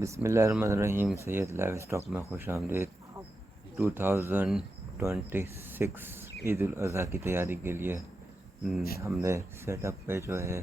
بسم اللہ الرحمن الرحیم، سید لائف اسٹاک میں خوش آمدید۔ Two thousand twenty six Eid al-Adha کی تیاری کے لیے ہم نے سیٹ اپ پہ جو ہے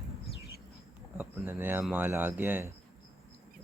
اپنا نیا مال آ گیا ہے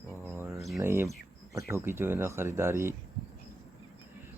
اور نئی پٹھوں کی جو ہے نا خریداری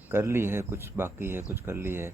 کر لی ہے، کچھ باقی ہے، کچھ کر لی ہے۔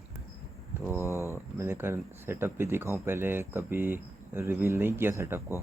تو میں نے کل سیٹ اپ بھی دکھاؤں پہلے، کبھی ریویل نہیں کیا سیٹ اپ کو۔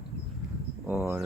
اور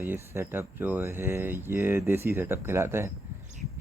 یہ سیٹ اپ جو ہے، یہ دیسی سیٹ اپ کہلاتا ہے۔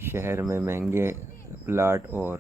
شہر میں مہنگے پلاٹ اور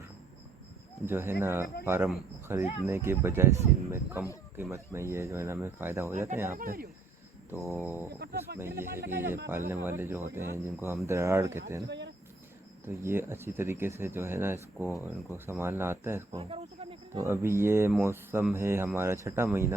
جو ہے نا فارم خریدنے کے بجائے سندھ میں کم قیمت میں یہ جو ہے نا ہمیں فائدہ ہو جاتا ہے یہاں پہ۔ تو اس میں یہ ہے کہ یہ پالنے والے جو ہوتے ہیں، جن کو ہم دراڑ کہتے ہیں نا، تو یہ اچھی طریقے سے جو ہے نا، اس کو، ان کو سنبھالنا آتا ہے اس کو۔ تو ابھی یہ موسم ہے ہمارا چھٹا مہینہ۔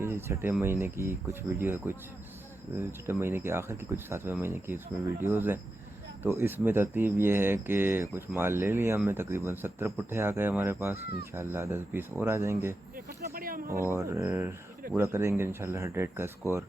ٹھیک ہے جی چھٹے مہینے کی کچھ ویڈیو، کچھ، چھٹے مہینے کے آخر کی کچھ ساتویں مہینے کی اس میں ویڈیوز ہیں۔ تو اس میں ترتیب یہ ہے کہ کچھ مال لے لیا ہم نے، تقریباً ستر پٹھے آ گئے ہمارے پاس۔ انشاءاللہ دس بیس اور آ جائیں گے اور پورا کریں گے انشاءاللہ شاء ہنڈریڈ کا اسکور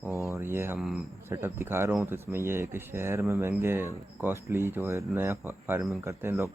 اور یہ ہم سیٹ اپ دکھا رہا ہوں تو اس میں یہ ہے کہ شہر میں مہنگے کاسٹلی جو ہے، نیا فارمنگ کرتے ہیں لوگ،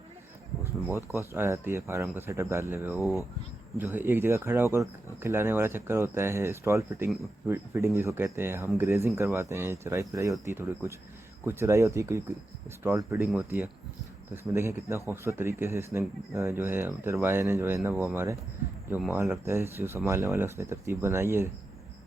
اس میں بہت کاسٹ آ جاتی ہے فارم کا سیٹ اپ ڈالنے میں۔ وہ جو ہے، ایک جگہ کھڑا ہو کر کھلانے والا چکر ہوتا ہے، اسٹال فٹنگ فیڈنگ جس کو کہتے ہیں، ہم گریزنگ کرواتے ہیں، چرائی فرائی ہوتی ہے تھوڑی کچھ کچھ چرائی ہوتی ہے، کچھ اسٹال فیڈنگ ہوتی ہے۔ تو اس میں دیکھیں کتنا خوبصورت طریقے سے اس نے جو ہے چروایا نے جو ہے نا، وہ ہمارے جو مال رکھتا ہے، جو سنبھالنے والا، اس نے ترتیب بنائی ہے۔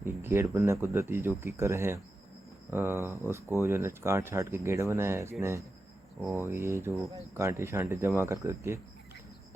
یہ گیٹ بننا قدرتی جو کیکر ہے اس کو جو ہے کاٹ چھاٹ کے گیٹ بنایا ہے اس نے۔ اور یہ جو کانٹے شانٹے جمع کر کر کے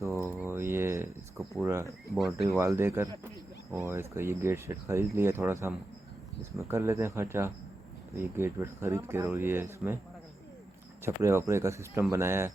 تو یہ اس کو پورا باؤنڈری وال دے کر اور اس کا یہ گیٹ شیٹ خرید لیا، تھوڑا سا ہم اس میں کر لیتے ہیں خرچہ۔ تو یہ گیٹ ویٹ خرید کے اور یہ اس میں چھپرے وپرے کا سسٹم بنایا۔ ہے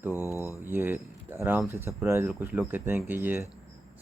تو یہ آرام سے چھپرا ہے، جو کچھ لوگ کہتے ہیں کہ یہ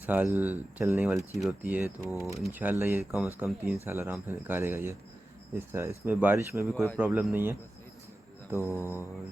سال چلنے والی چیز ہوتی ہے، تو انشاءاللہ یہ کم از کم تین سال آرام سے نکالے گا یہ۔ اس طرح، اس میں بارش میں بھی کوئی پرابلم نہیں ہے۔ تو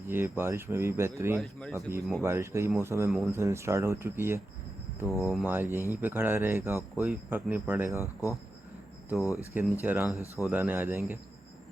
یہ بارش میں بھی بہترین ابھی بارش کا ہی موسم ہے مونسون اسٹارٹ ہو چکی ہے۔ تو مال یہیں پہ کھڑا رہے گا کوئی فرق نہیں پڑے گا اس کو۔ تو اس کے نیچے آرام سے سودانے آ جائیں گے۔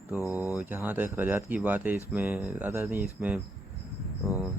تو جہاں تک اخراجات کی بات ہے اس میں زیادہ نہیں اس میں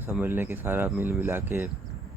سمجھ لیں کہ سارا مل ملا کے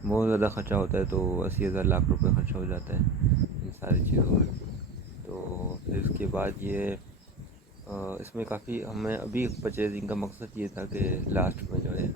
بہت زیادہ خرچہ ہوتا ہے۔ تو اسی ہزار لاکھ روپے خرچہ ہو جاتا ہے ان ساری چیزوں میں۔ تو پھر اس کے بعد یہ اس میں کافی ہمیں ابھی پرچیزنگ کا مقصد یہ تھا کہ لاسٹ میں جو ہے،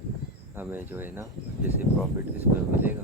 ہمیں جو ہے نا، جیسے پروفٹ اس میں ملے گا،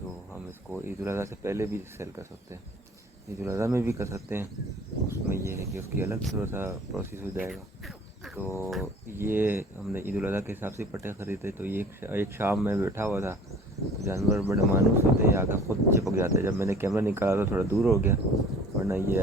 تو ہم اس کو عید الاضحیٰ سے پہلے بھی سیل کر سکتے ہیں۔ عید الاضحیٰ میں بھی کر سکتے ہیں۔ اس میں یہ ہے کہ اس کی الگ تھوڑا سا پروسیس ہو جائے گا۔ تو یہ ہم نے عید الاضحیٰ کے حساب سے پٹے خریدے، تو یہ ایک شام میں بیٹھا ہوا تھا۔ جانور بڑے مانوس ہوتے ہیں آگے خود چپک جاتے۔ ہیں جب میں نے کیمرہ نکالا تو تھوڑا دور ہو گیا۔ ورنہ یہ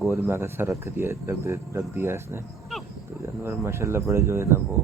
گود میں آ کر سر رکھ دیا رکھ دیا اس نے، تو جانور ماشاء اللہ بڑے جو ہے نا وہ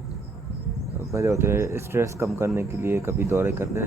بڑے ہوتے ہیں۔ اسٹریس کم کرنے کے لیے کبھی دورے کر لیں،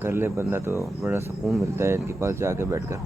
کر لے بندہ تو بڑا سکون ملتا ہے ان کے پاس جا کے بیٹھ کر۔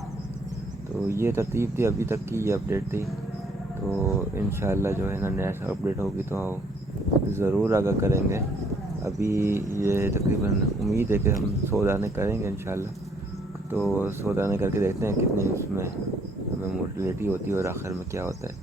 تو یہ ترتیب تھی، ابھی تک کی یہ اپڈیٹ تھی۔ تو انشاءاللہ جو ہے نا نیکسٹ اپڈیٹ ہوگی تو ضرور آگاہ کریں گے۔ ابھی یہ تقریباً امید ہے کہ ہم سودانے کریں گے انشاءاللہ۔ تو سو دانے کر کے دیکھتے ہیں کتنی اس میں ہمیں موٹیلیٹی ہوتی ہے اور آخر میں کیا ہوتا ہے۔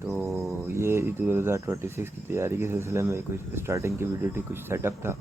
تو یہ دو ہزار ٹوئنٹی سکس کی تیاری کے سلسلے میں کچھ اسٹارٹنگ کی ویڈیو تھی، کچھ سیٹ اپ تھا۔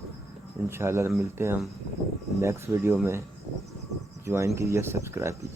انشاءاللہ ملتے ہیں ہم نیکسٹ ویڈیو میں۔ جوائن کیجیے سبسکرائب کیجیے۔